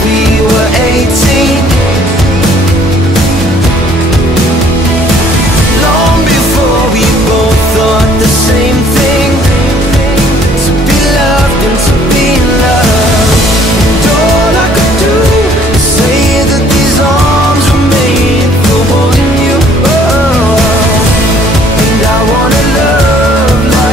we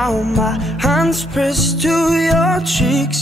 now my hands press to your cheeks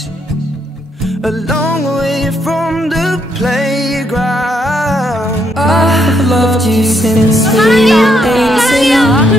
A long way from the playground. I've loved you since we were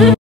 18